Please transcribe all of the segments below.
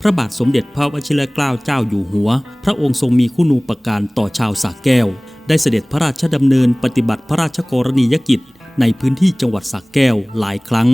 พระบาทสมเด็จพระวชิรเกล้าเจ้าอยู่หัว พระองค์ทรงมีคุณูปการต่อชาวสาแก้ว ได้เสด็จพระราชดำเนินปฏิบัติพระราชกรณียกิจ ในพื้นที่จังหวัดสาแก้วหลายครั้ง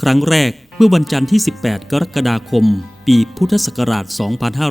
ครั้งแรก เมื่อวันจันทร์ที่ 18 กรกฎาคม ปีพุทธศักราช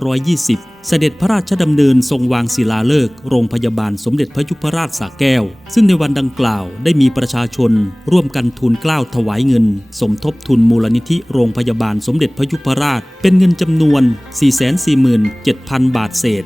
2520 เสด็จพระราชดำเนินทรงวางศิลาฤกษ์โรงพยาบาลสมเด็จพระยุพราชสระแก้ว ซึ่งในวันดังกล่าวได้มีประชาชน ร่วมกันทุนกล้าวถวายเงิน สมทบทุนมูลนิธิโรงพยาบาลสมเด็จพระยุพราช เป็นเงินจำนวน 447,000 บาทเศษ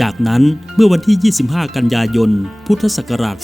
จากนั้นเมื่อวันที่ 25 กันยายน พุทธศักราช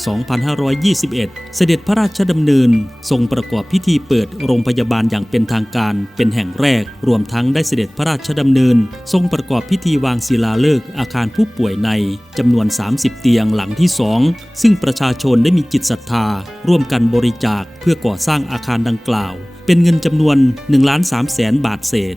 2521 เสด็จพระราชดำเนิน ทรงประกอบพิธีเปิดโรงพยาบาลอย่างเป็นทางการเป็นแห่งแรก รวมทั้งได้เสด็จพระราชดำเนิน ทรงประกอบพิธีวางศิลาฤกษ์อาคารผู้ป่วยในจำนวน 30 เตียงหลังที่ 2 ซึ่งประชาชนได้มีจิตศรัทธา ร่วมกันบริจาคเพื่อก่อสร้างอาคารดังกล่าว เป็นเงินจำนวน1ล้าน3แสนบาทเศษ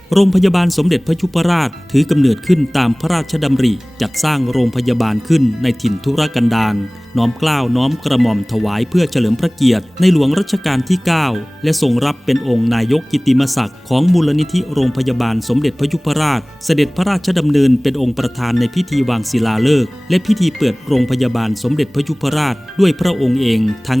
โรงพยาบาลสมเด็จพระยุพราชถือกำเนิดขึ้นตามพระราชดำริจัดสร้างโรงพยาบาลขึ้นในถิ่นทุรกันดารน้อมเกล้าวน้อมกระหม่อมถวายเพื่อเฉลิมพระเกียรติในหลวงรัชกาลที่ 9 และทรงรับเป็นองค์นายกกิตติมศักดิ์ของมูลนิธิโรงพยาบาลสมเด็จพระยุพราช เสด็จพระราชดำเนินเป็นองค์ประธานในพิธีวางศิลาฤกษ์และพิธีเปิดโรงพยาบาลสมเด็จพระยุพราชด้วยพระองค์เองทั้ง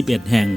21 แห่ง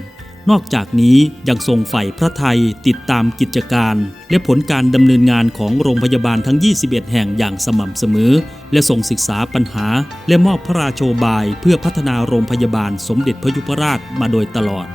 นอกจากนี้ยังทรงใฝ่พระไทยติดตามกิจการ และผลการดำเนินงานของโรงพยาบาลทั้ง 21 แห่งอย่างสม่ำเสมอ และทรงศึกษาปัญหา และมอบพระราโชบายเพื่อพัฒนาโรงพยาบาลสมเด็จพระยุพราชมาโดยตลอด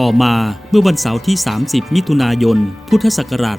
ต่อมาเมื่อวันเสาร์ที่ 30 มิถุนายน พุทธศักราช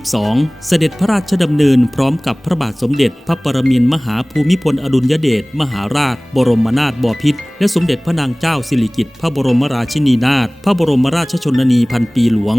2522 เสด็จพระราชดำเนินพร้อมกับพระบาทสมเด็จพระปรมินทรมหาภูมิพลอดุลยเดชมหาราช บรมนาถบพิตรและสมเด็จพระนางเจ้าสิริกิติ์พระบรมราชินีนาถพระบรมราชชนนีพันปีหลวง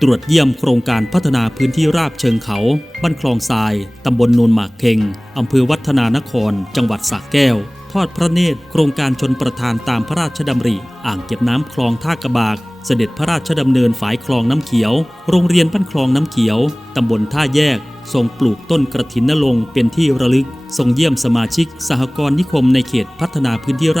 ตรวจเยี่ยมโครงการพัฒนาพื้นที่ราบเชิงเขาบ้านคลองทรายตำบลโนนหมากเคงอำเภอวัฒนานคร จังหวัดสระแก้ว ดพระเนตรโครงการชนประทานตามพระราชดำริ อ่างเก็บน้ำคลองท่ากระบาก เสด็จพระราชดำเนินฝายคลองน้ำเขียว โรงเรียนบ้านคลองน้ำเขียวตำบลท่าแยก ทรงปลูกต้นกระถินนรงเป็นที่ระลึก ทรงเยี่ยมสมาชิก สหกรณ์นิคมในเขตพัฒนาพื้นที่ร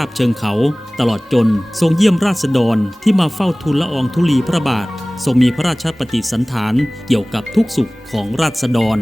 าบเชิงเขา ตลอดจน ทรงเยี่ยมราษฎรที่มาเฝ้าทูลละอองธุลีพระบาท ทรงมีพระราชปฏิสันฐานเกี่ยวกับทุกสุขของราษฎร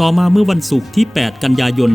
ต่อมาเมื่อวันศุกร์ที่ 8 กันยายน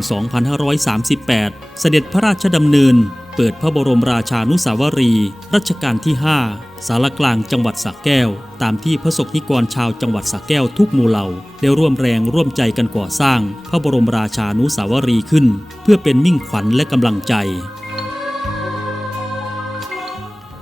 2538 เสด็จพระราชดำเนิน เปิดพระบรมราชานุสาวรีย์รัชกาลที่ 5 สารกลางจังหวัดสระแก้ว ตามที่พระสงฆ์นิกรชาวจังหวัดสระแก้วทุกหมู่เหล่า ได้ร่วมแรงร่วมใจกันก่อสร้าง พระบรมราชานุสาวรีย์ขึ้น เพื่อเป็นมิ่งขวัญและกำลังใจ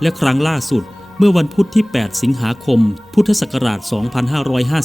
และครั้งล่าสุด เมื่อวันพุธที่ 8 สิงหาคม พุทธศักราช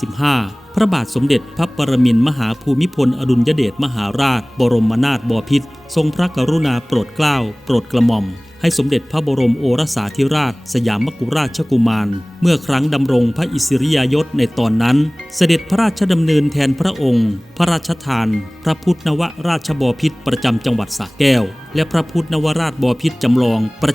2555 พระบาทสมเด็จพระปรมินมหาภูมิพลอดุลยเดชมหาราช บรมนาถบพิตรทรงพระกรุณาโปรดเกล้า โปรดกระหม่อม ให้สมเด็จพระบรมโอรสาธิราช สยามกุฎราชกุมาร เมื่อครั้งดำรงพระอิสริยยศในตอนนั้น เสด็จพระราชดำเนินแทนพระองค์ พระราชทาน พระพุทธนวราชบพิตรประจำจังหวัดสระแก้ว และพระพุทธนวราชบพิตรจำลอง ประ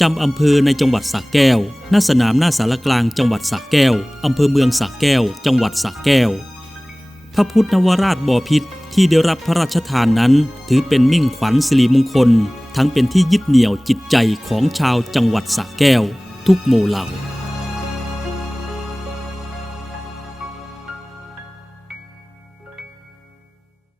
จำอำเภอในจังหวัดสระแก้ว ณ สนามหน้าสารกลางจังหวัดสระแก้วอำเภอเมืองสระแก้ว จังหวัดสระแก้ว พระพุทธนวราชบพิตรที่ได้รับพระราชทานนั้น ถือเป็นมิ่งขวัญสิริมงคล ทั้งเป็นที่ยึดเหนี่ยวจิตใจของชาวจังหวัดสระแก้ว ทุกโมเหล่า